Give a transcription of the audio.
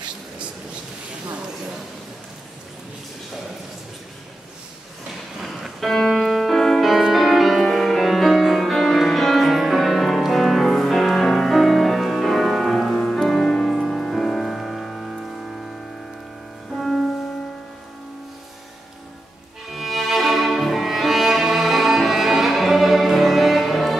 Isten, Isten, Isten.